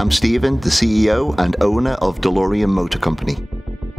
I'm Stephen, the CEO and owner of DeLorean Motor Company.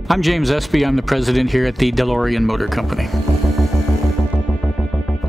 I'm James Espey. I'm the president here at the DeLorean Motor Company.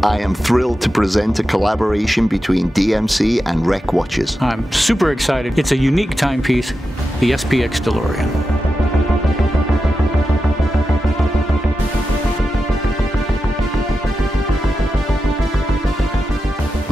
I am thrilled to present a collaboration between DMC and Rec Watches. I'm super excited. It's a unique timepiece, the SPX DeLorean.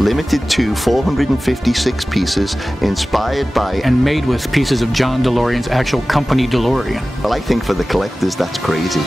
Limited to 456 pieces, inspired by and made with pieces of John DeLorean's actual company DeLorean. Well, I think for the collectors, that's crazy.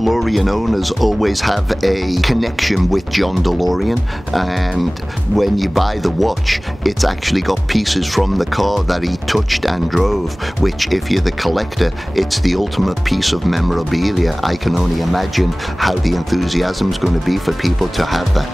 DeLorean owners always have a connection with John DeLorean and when you buy the watch it's actually got pieces from the car that he touched and drove which if you're the collector it's the ultimate piece of memorabilia. I can only imagine how the enthusiasm is going to be for people to have that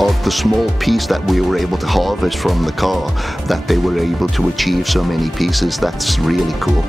of the small piece that we were able to harvest from the car that they were able to achieve so many pieces that's really cool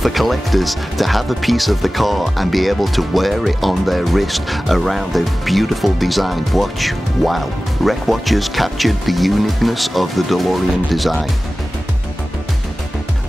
for collectors to have a piece of the car and be able to wear it on their wrist around a beautiful designed watch. Wow. Rec Watches captured the uniqueness of the DeLorean design.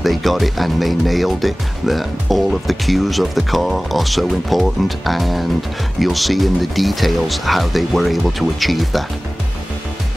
They got it and they nailed it. The, all of the cues of the car are so important and you'll see in the details how they were able to achieve that.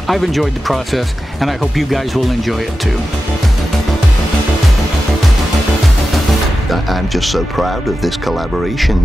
I've enjoyed the process and I hope you guys will enjoy it too. Just so proud of this collaboration.